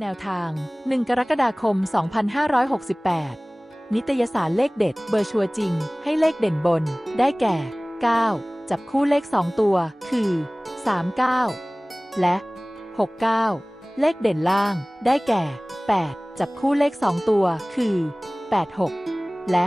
แนวทาง 1 กรกฎาคม 2568 นิตยสารเลขเด็ด เบอร์ชัวจริง ให้เลขเด่นบน ได้แก่ 9 จับคู่เลข 2 ตัว คือ 39 และ 69 เลขเด่นล่าง ได้แก่ 8 จับคู่เลข 2 ตัว คือ 86 และ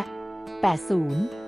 80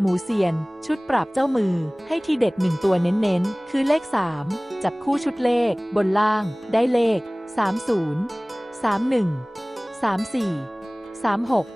หมูเซียน ชุดปราบเจ้ามือ ให้ทีเด็ด1ตัวเน้นๆ คือเลข 3 จับคู่ชุดเลข บนล่าง ได้เลข 30 31 34 36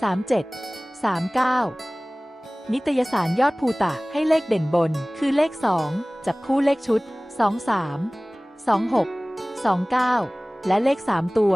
37 39 นิตยสารยอดภูตะให้เลขเด่นบน คือเลข 2 จับคู่เลขชุด 23 26 29 และเลข 3 ตัว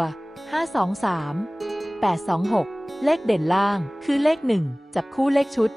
523 826 เลขเด่นล่างคือเลข 1 จับคู่เลขชุด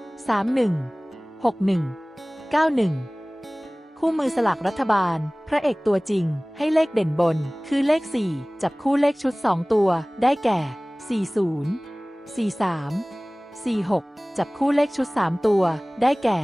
31 61 91 คู่มือสลากรัฐบาล พระเอกตัวจริง ให้เลขเด่นบน คือเลข 4 จับคู่เลขชุด 2 ตัว ได้แก่ 40 43 46 จับคู่เลขชุด 3 ตัว ได้แก่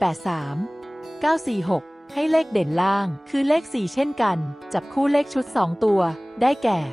483 946 ให้เลขเด่นล่าง คือเลข 4 เช่นกัน จับคู่เลขชุด 2 ตัว ได้แก่ 04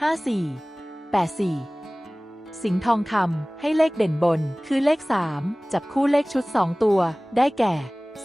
54 84 สิงห์ทองคำให้เลขเด่นบนคือเลข 3 จับคู่เลขชุด 2 ตัว ได้แก่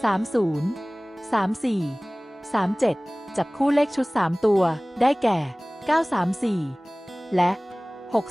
30 34 37 จับคู่เลขชุด 3 ตัว ได้แก่ 934 และ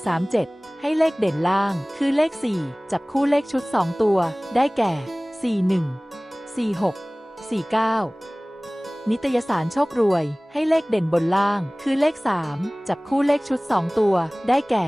637 ให้เลขเด่นล่างคือเลข 4 จับคู่เลขชุด 2 ตัว ได้แก่ 41 46 49 นิตยสารโชครวย ให้เลขเด่นบนล่าง คือเลข 3 จับคู่เลขชุด 2 ตัว ได้แก่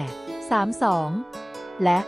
32 และ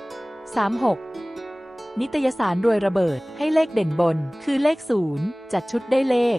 36 นิตยสารรวยระเบิด ให้เลขเด่นบน คือเลข 0 จัดชุดได้เลข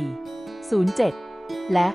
04 07 และ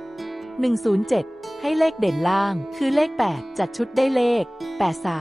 107 ให้เลขเด่นล่าง คือเลข 8 จัดชุดได้เลข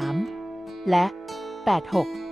83 และ 86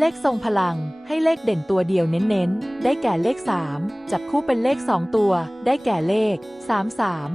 เลขทรงพลัง ให้เลขเด่นตัวเดียวเน้นๆ ได้แก่เลข 3 จับคู่เป็นเลข 2 ตัว ได้แก่เลข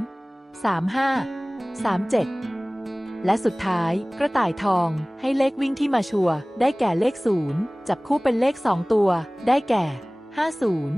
33 35 37 และสุดท้าย กระต่ายทอง ให้เลขวิ่งที่มาชัวร์ได้แก่เลข 0 จับคู่เป็นเลข 2 ตัว ได้แก่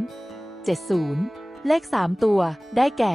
50 70 เลข 3 ตัว ได้แก่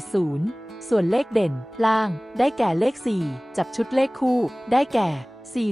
170ส่วนเลขเด่น ล่าง ได้แก่เลข 4 จับชุดเลขคู่ ได้แก่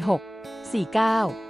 46 49